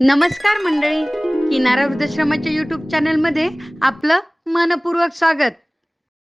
नमस्कार मंडळी. किनारा वृद्धाश्रमाच्या युट्यूब चॅनलमध्ये आपलं मनपूर्वक स्वागत.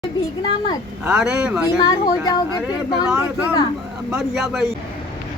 भीगना मत अरे बीमार हो जाओगे अरे फिर कौन बीमार देखेगा? का मर जा भाई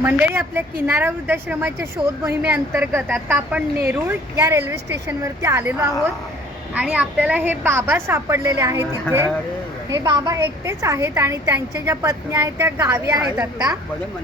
मंडळी आपल्या किनारा वृद्धाश्रमाच्या शोध मोहिमेअंतर्गत आता आपण नेरूळ या रेल्वे स्टेशनवरती आलेलो आहोत. आणि आपल्याला हे बाबा सापडलेले आहेत इथे. हे बाबा एकटेच आहेत आणि त्यांच्या ज्या पत्नी आहेत त्या गावी आहेत आता.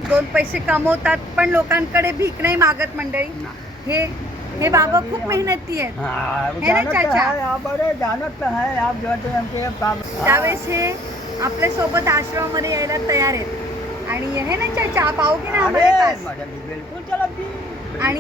दोन पैसे कमवतात पण लोकांकडे भीक नाही मागत मंडळी. हे हे बाबा खूप मेहनती आहेत. हाँ, ना चाचा? त्यावेळेस हे आपल्यासोबत आश्रमामध्ये यायला तयार आहेत. आणि हे ना चाचा आप आओगे ना हमारे पास? आणि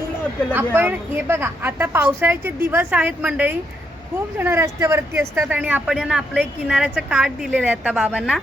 आपण। हे बघा आता पावसाळ्याचे दिवस आहेत मंडळी. खूप जण रस्त्यावरती असतात आणि आपण यांना आपलं एक किनाऱ्याचं कार्ड दिलेलं आहे आता बाबांना.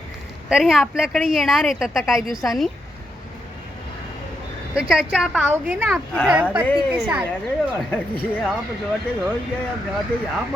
तर हे आपल्याकडे येणार आहेत आता काही दिवसांनी. तो चाचा आप आओगे ना आपकी धर्मपत्नी के साथ? अरे आप हो गए जो आप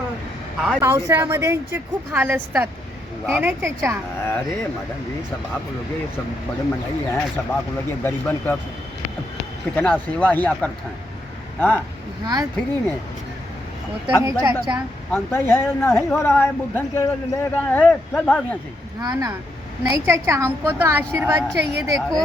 आज पावसाळ्यामध्ये यांचे खूप हाल असतात. हे नाही चाचा? अरे मैडम जी सब आप लोग सब बड़े मनई हैं सब आप लोग गरीबन का कितना सेवा ही आकर हैं हाँ? हाँ। फ्री में। वो तो है चाचा। अंत ही है नहीं हो रहा है बुद्धन के लेगा है चल भाग यहाँ से। हाँ ना। नहीं चाचा हमको तो आशीर्वाद चाहिए देखो।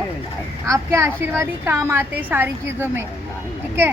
आपके आशीर्वाद ही काम आते हैं सारी चीज़ों में ठीक है?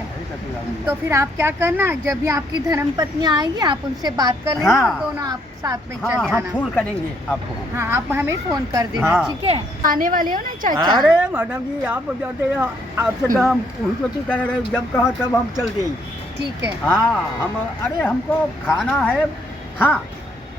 तो फिर आप क्या करना जब भी आपकी धर्मपत्नी आएगी आप उनसे बात कर लेना हाँ। और दोनों आप साथ में हाँ चले हम फ़ोन करेंगे आपको। हाँ आप हमें फ़ोन कर देना हाँ। ठीक है? आने वाले हो ना चाचा? अरे मैडम जी आप जाते हैं आपसे तो हम तो रहे जब कहा तब हम चल दें। ठीक है। हाँ हम अरे हमको खाना है हाँ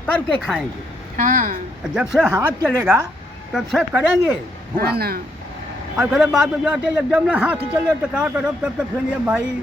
करके खाएँगे। हाँ। जब से हाथ चलेगा तब से करेंगे। हाँ ना। और करे बाद में जाते एकदम ना हाथ चले तो कहा करो तब तक फिर भाई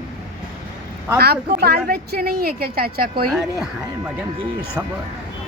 आपको तो बाल बच्चे नहीं है क्या चाचा कोई? अरे हैं मैडम जी सब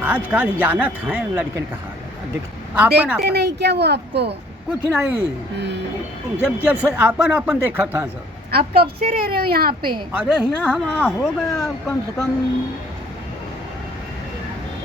आजकल जानत हैं लड़कन का हाल। देख देखते नहीं क्या वो आपको? कुछ नहीं। हम्म। जब जब से आपन आपन देखा था सब। आप कब से रह रहे हो यहाँ पे? अरे यहाँ हम हो गया कम से कम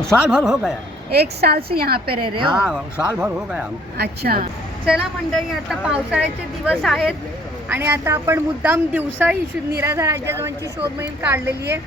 साल भर हो गया। एक साल से यहाँ पे रह रहे हो? हाँ साल भर हो गया। हम अच्छा। चला मंडळी आता पावसाळ्याचे दिवस आहेत आणि आता आपण मुद्दाम दिवसा ही शु- निराधार आजीआजोबांची शोध मोहीम काढलेली आहे.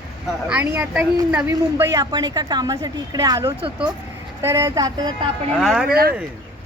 आणि आता ही नवी मुंबई आपण एका कामासाठी इकडे आलोच होतो. तर जाता जाता आपण या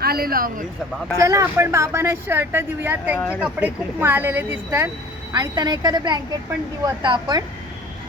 आलेलो आहोत. चला आपण बाबांना शर्ट देऊयात. त्यांचे कपडे खूप मिळालेले दिसतात. आणि त्यांना एखादं ब्लँकेट पण देऊ आता आपण.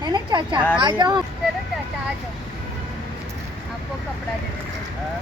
है ना चाचा? आ अरे. जाओ चलो चाचा आ जाओ आपको कपड़ा दे देते हैं.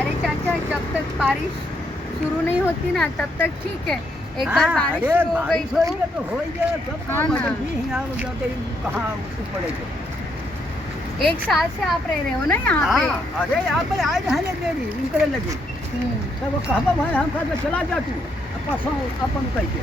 अरे चाचा जब तक बारिश शुरू नहीं होती ना तब तक ठीक है। एक बार हाँ, बारिश हो गई तो तो हो गया सब हाँ ना। जाते ही एक साल से आप रह रहे हो ना यहाँ पे? हाँ, अरे यहाँ पर आए हैं मेरी इनके लगे। हम्म, तो वो कहबा भाई हम चला जा तू परसों अपन कह के।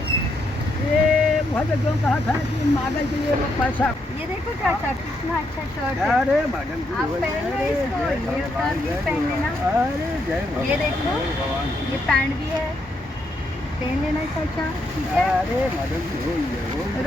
ये मुझे जो कहा था कि मांगे के लिए पैसा। ये देखो चाचा कितना अच्छा शर्ट है। अरे मैडम जी आप पहन लो इसको, ये उतार के पहन लेना। अरे जय भगवान ये देखो। ये पैंट भी है। पहन लेना चाचा ठीक है? अरे मैडम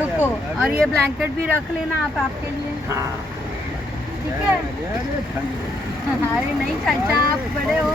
रुको और ये ब्लैंकेट भी रख लेना आप आपके लिए। हाँ। ठीक है? अरे अरे नहीं चाचा आप बड़े हो।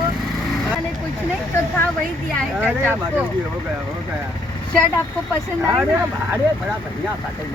मैंने कुछ नहीं तो था वही दिया है चाचा आपको। हो गया हो गया। शर्ट आपको पसंद आया अरे अरे बड़ा बढ़िया कहीं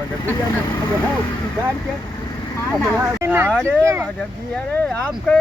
अब है हाँ है- अरे है। जी अरे आपके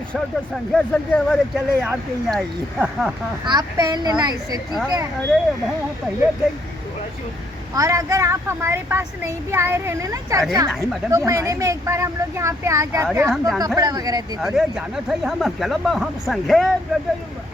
इस सब तो संख्या संख्या हमारे चले आपके यहाँ आई। आप पहन लेना इसे ठीक है अरे पहले थे और अगर आप हमारे पास नहीं भी आए रहने ना चाचा तो महीने में एक बार हम लोग यहाँ पे आ जाते हैं आपको कपड़ा वगैरह दे अरे जाना था हम हम संघे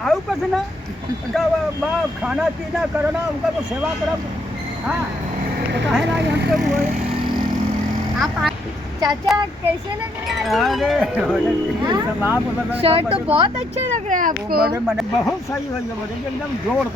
आऊ कस ना उनका बा खाना पीना करना, उनका तो सेवा करब हाँ तो कहे ना हमसे वो। आप चाचा कैसे लग रहे हैं अरे हाँ? शर्ट तो बहुत अच्छे लग रहे हैं आपको। मने बहुत सही हो गया एकदम जोड़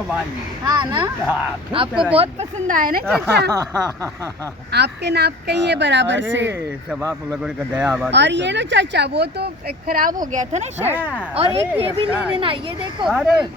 हाँ। ना? हाँ, आपको बहुत पसंद आया ना चाचा? आपके नाप के ही है बराबर से। अरे सब आप लोगों का दया और ये लो चाचा वो तो खराब हो गया था ना हाँ, शर्ट और एक ये भी ले अच्छा। लेना ये देखो।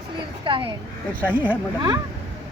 स्लीव्स का है। सही है मतलब हाँ?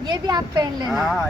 ये भी आप पहन लेना। हाँ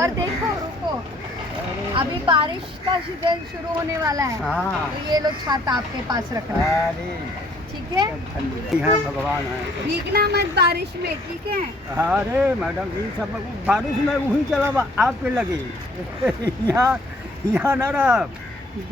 और देखो रुको। अभी बारिश का सीज़न शुरू होने वाला है हाँ। तो ये लोग छाता आपके पास रखना। हैं ठीक है? है भगवान है। भीगना मत बारिश में ठीक है? अरे मैडम जी सब बारिश में वही चला आपके लगे। यहाँ यहाँ न रह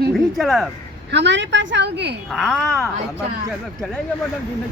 वही चलब हमारे पास आओगे? हाँ। अच्छा। चलेंगे मैडम जी में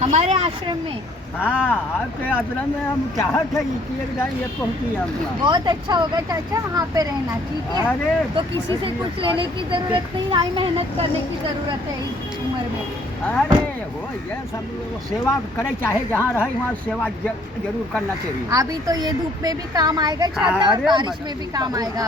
हमारे आश्रम में। हाँ आपके आश्रम में हम चाहत है कि एक दिन ये पहुँची हम बहुत अच्छा होगा चाचा वहाँ पे रहना ठीक है? अरे तो किसी से कुछ लेने की ज़रूरत नहीं आई मेहनत करने की ज़रूरत है इस उम्र में। अरे हो ये सब सेवा करे चाहे जहाँ रहे वहाँ सेवा जरूर करना चाहिए। अभी तो ये धूप में भी काम आएगा अरे बारिश में भी काम आएगा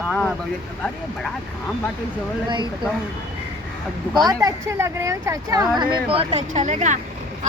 अरे बड़ा काम बाटे तो। बहुत अच्छे लग रहे हो चाचा हमें बहुत अच्छा लगा।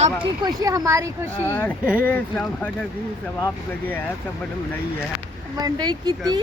आपकी खुशी हमारी खुशी। अरे सब आप लगे है सब नहीं है मंडळी किती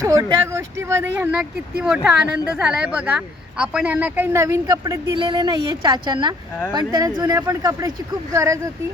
छोट्या गोष्टीमध्ये ह्यांना किती मोठा आनंद झालाय बघा। आपण ह्यांना काही नवीन कपडे दिलेले नाहीये चाचांना पण त्यांना जुन्या पण कपड्याची खूप गरज होती.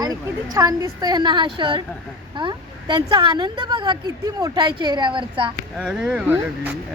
आणि किती छान दिसतोय ह्यांना हा शर्ट हा? त्यांचा आनंद बघा किती मोठा आहे चेहऱ्यावरचा. अरे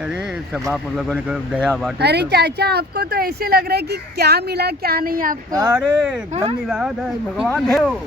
अरे सब आप लोगों ने दया बाटे अरे। चाचा आपको तो ऐसे लग रहा है कि क्या मिला क्या नहीं आपको? अरे? धन्यवाद भगवान देव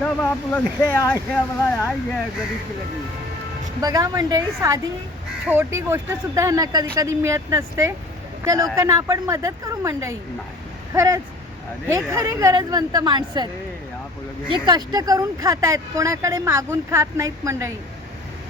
कब आप लोग आए गरीब की लगी बघा मंडळी साधी छोटी गोष्ट सुद्धा ह्यांना कधी कधी मिळत नसते. त्या लोकांना आपण मदत करू मंडळी. खरंच. हे खरे गरजवंत माणसं आहेत. जे कष्ट करून खात आहेत कोणाकडे मागून खात नाहीत मंडळी.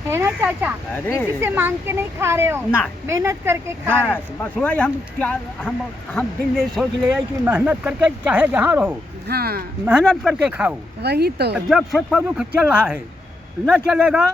हे ना चाचा। किसी से मांग के नहीं खा रहे हो. नहीं। मेहनत करके खा रहे बस बस वही हम क्या हम हम दिल में सोच कि मेहनत करके चाहे जहाँ रहो हो हाँ। मेहनत करके खाओ। वही तो। जब से प्रमुख चल रहा है न चलेगा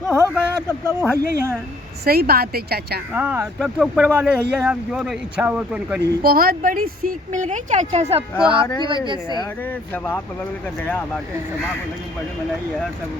तो हो गया तब तो वो है ही हैं। सही बात है चाचा। हाँ तब तो ऊपर वाले है ही हैं अब जो इच्छा हो तो करी बहुत बड़ी सीख मिल गई चाचा सबको आपकी वजह से। अरे सब आप लोगों का दया बाटे सब आप लोग बड़े बनाई है सब।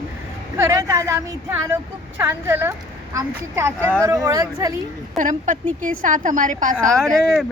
खरंच आज आम्ही इथे आलो खूप छान झालं. आमची चाचा बरोबर ओळख. झाली धर्मपत्नी के साथ हमारे पास अरे.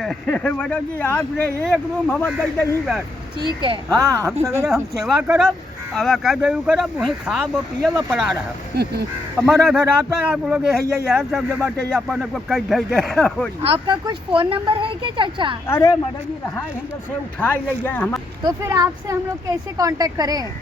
मैडम जी आपने एक रूम हमारे दही बैठ ठीक है। हाँ हम सवेरे हम सेवा करब अब कह दे करब वहीं खाब पियब पड़ा रह हमारा घर आता है आप लोग है ये है सब जब बाटे अपन को कह दे दे आपका कुछ फ़ोन नंबर है क्या चाचा? अरे मैडम जी रहा है जैसे उठा ले जाए हम तो फिर आपसे हम लोग कैसे कांटेक्ट करें?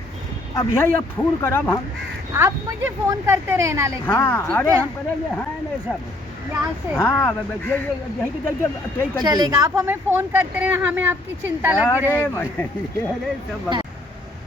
अब यही अब फ़ोन करब हम। आप मुझे फ़ोन करते रहना लेकिन हाँ अरे हम करेंगे हाँ नहीं सब। हाँ ब- ब- ये ये यही के देखिए यही कर चलेगा आप हमें फ़ोन करते रहना हमें आपकी चिंता लगी अरे रहेगी अरे सब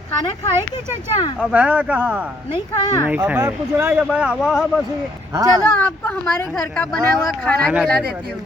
खाना खाए क्या चाचा? अब है कहाँ? नहीं खाया? नहीं। अब है कुछ नहीं अब है हवा है बस हाँ। चलो आपको हमारे घर का बना हुआ खाना खाना खिला देती हूँ।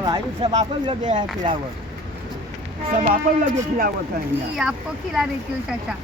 भाई सब आप लगे हैं खिलावत सब आप लगे खिलावत है आपको खिला देती हूँ चाचा।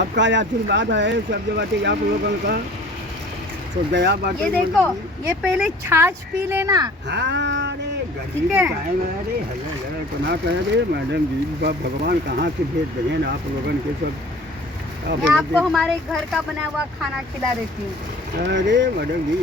आपका आशीर्वाद है सब जो बातें आप लोगों का। तो दया बात ये देखो ये पहले छाछ पी लेना। हाँ अरे ठीक है। अरे हले तो ना कह दे मैडम जी भगवान कहाँ से भेज देंगे ना आप लोगों के सब? आप मैं आपको हमारे घर का बना हुआ खाना खिला देती हूँ। अरे मैडम जी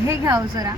हे घ्या जरा.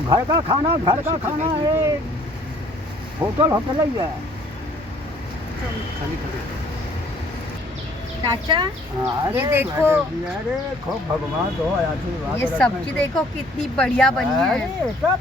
घर का खाना घर का खाना है होटल होटल ही है चाचा अरे ये देखो। अरे खूब भगवान दो आशीर्वाद ये सब्ज़ी। देखो कितनी बढ़िया बनी है सब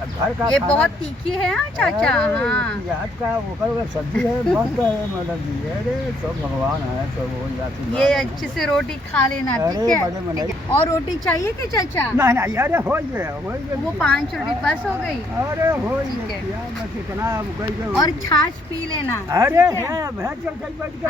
घर का ये बहुत तीखी है हाँ चाचा हाँ का वो का सब्ज़ी है मस्त है मैडम जी अरे सब भगवान है सब वो आशीर्वाद ये अच्छे से रोटी खा लेना ठीक है बड़े। ठीक है। और रोटी चाहिए क्या चाचा नहीं नहीं अरे हो गया हो वो पाँच रोटी बस हो गई अरे हो है। गई। और छाछ पी लेना अरे है? है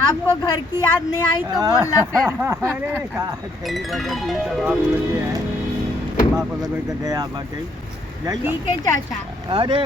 आपको घर की याद नहीं आई तो बोलना फिर अरे ठीक है चाचा। अरे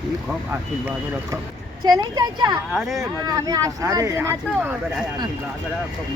ठीक हो आशीर्वाद रखो। चले चाचा। अरे हाँ, हमें आशीर्वाद देना तो। आशीर्वाद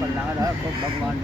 कल्याण भगवान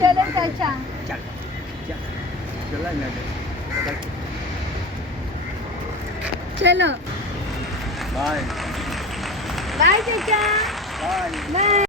चलो चाचा। चल चल चला चलो। बाय बाय चाचा। बाय